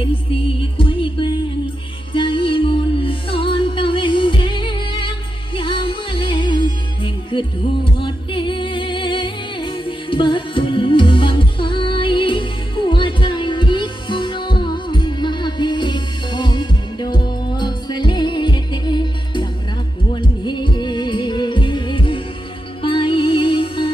เป็นสีควยแกล้งใจมุนตอนตะเวนแดงยามเมื่อแลงแห่งคืดหอดเด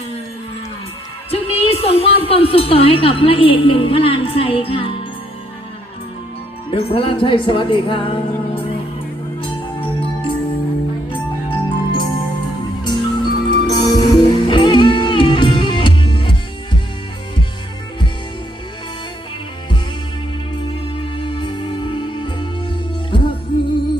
ค่ะช่วงนี้ส่งมอบความสุขต่อให้กับพระเอกหนึ่งพลานชัยค่ะ หนึ่งพลานชัยสวัสดีครับ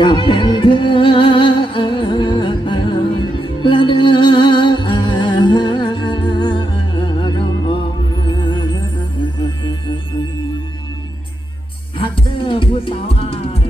ก็เป็นเธอและเด้ฮักเดอร์ผู้สาวอาย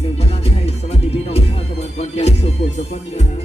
หนึ่งวันนั้ให้สวัสดีพี่น้องชาวตะวันตอนแก่สุขุมสุขุมนะ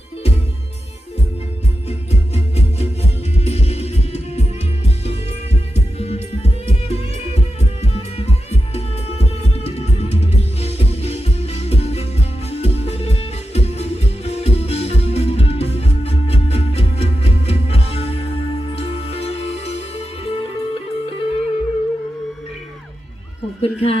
คุณค่ะ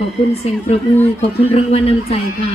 ขอบคุณเสียงปรบมือ ขอบคุณรางวัลนำใจค่ะ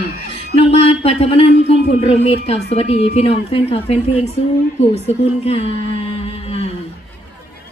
น้องบาทปัทมนันคองคุโรมิดกับสวัสดี พี่น้องแฟนข่าวแฟนเพลงสู้กูสุขุนค่ะ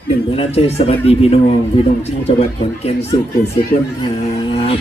หนึ่งพระราชสวัสดีพี่น้อง พี่น้องชาวจังหวัดขอนแก่นสู้ขุนสุขุนครับ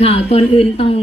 ค่ะก่อนอื่นต้อง